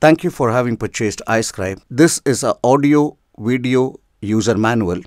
Thank you for having purchased iScribe. This is a audio video user manual.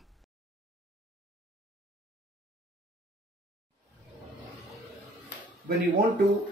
When you want to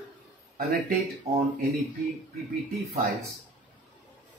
annotate on any P PPT files,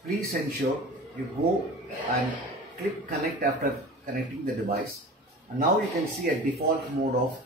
please ensure you go and click connect after connecting the device. And now you can see a default mode of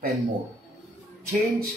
pen mode. Change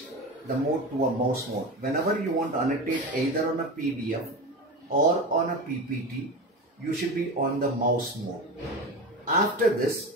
the mode to a mouse mode. Whenever you want to annotate either on a PDF or on a PPT, you should be on the mouse mode. After this,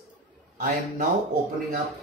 I am now opening up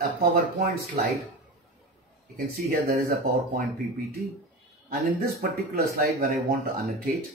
a PowerPoint slide. You can see here there is a PowerPoint PPT. And in this particular slide, when I want to annotate,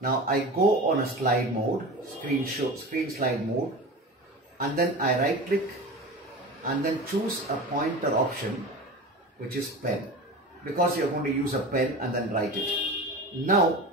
now I go on a slide mode, screen show, screen slide mode, and then I right click and then choose a pointer option which is pen because you're going to use a pen and then write it. Now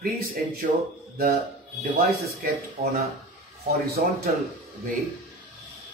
please ensure the device is kept on a horizontal way.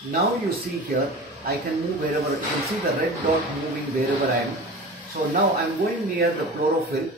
Now you see here I can move wherever, you can see the red dot moving wherever I am. So now I'm going near the chlorophyll.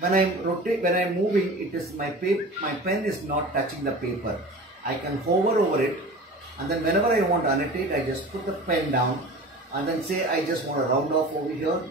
When I'm rotate, when I'm moving, it is my paper, my pen is not touching the paper. I can hover over it and then whenever I want to annotate I just put the pen down and then say I just want to round off over here.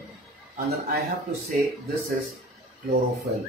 And then I have to say this is chlorophyll.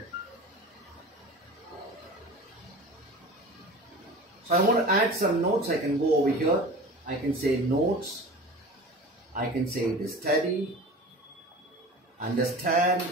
So I want to add some notes. I can go over here. I can say notes. I can say it is study. Understand.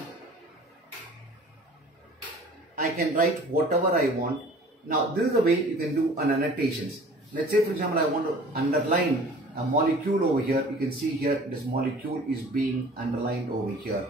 I can write whatever I want. Now this is the way you can do an annotations Let's say for example I want to underline a molecule over here. You can see here this molecule is being underlined over here.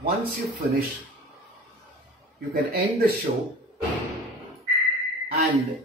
Once you finish, you can end the show and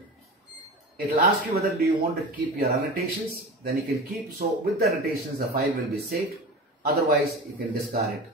it'll ask you whether do you want to keep your annotations. Then you can keep. So with the annotations the file will be saved. Otherwise you can discard it.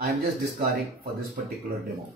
I'm just discarding for this particular demo.